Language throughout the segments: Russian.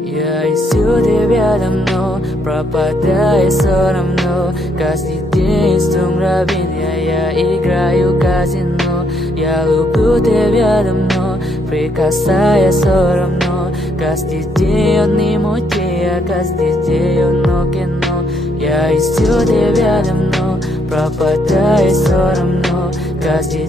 Я ищу тебя давно, пропадая все равно. Каждый день струм равенья, я играю казино. Я люблю тебя давно, прикасаясь все равно. Каждый день одни мутия, каждый день одно кино Я ищу тебя давно, пропадая все равно. Каждый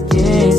день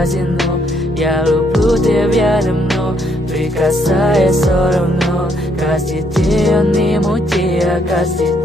казино Я люблю тебя давно, прикасаясь все равно. Он не мутия,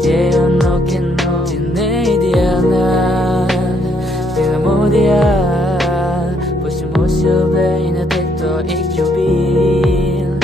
день он кино Ты не идеальна, ты на моде Почему все время те, кто их любил.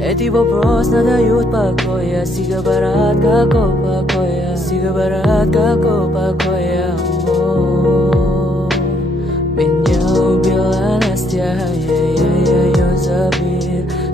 Эти вопросы дают покоя Сига барат, какого покоя? Сига барат, какого покоя? О,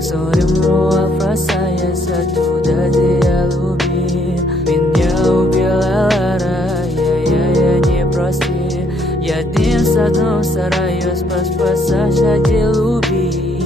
Соремно опасаясь оттуда, где я любил Меня убила Лара, я не простил Я дым с одном стараюсь поспасать, а где любил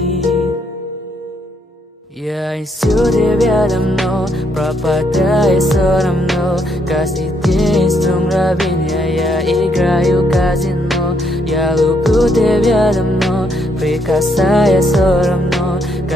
я ищу тебя давно, пропадаю все равно Каждый день с мгновения я играю казино Я люблю тебя давно, прикасаясь все равно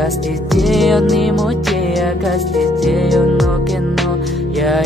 Не мутия, каждый день он кино Я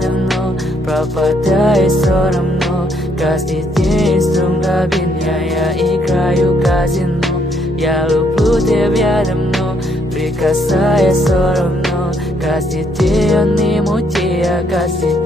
давно, пропадаю все равно. Каждый день с мгновения я играю казино. Я люблю тебя давно, прикасаясь все равно. Каждый день он не мутия, каждый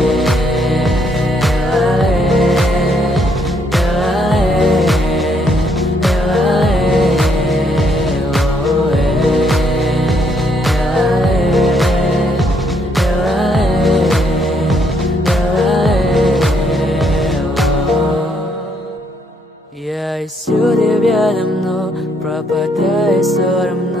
давно, пропадаю все равно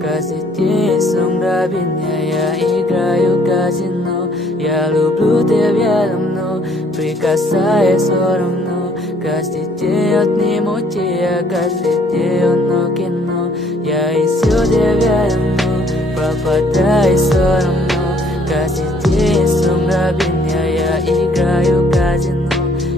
Каждый день с мгновения я играю казино. Я люблю тебя давно, прикасаясь все равно. Каждый день отниму тебя, каждый день он кино. Я ищу тебя давно, пропадаю все равно. Каждый день с мгновения я играю казино.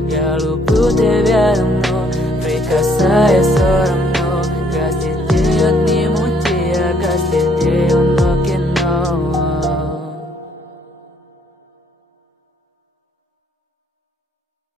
Я люблю тебя давно,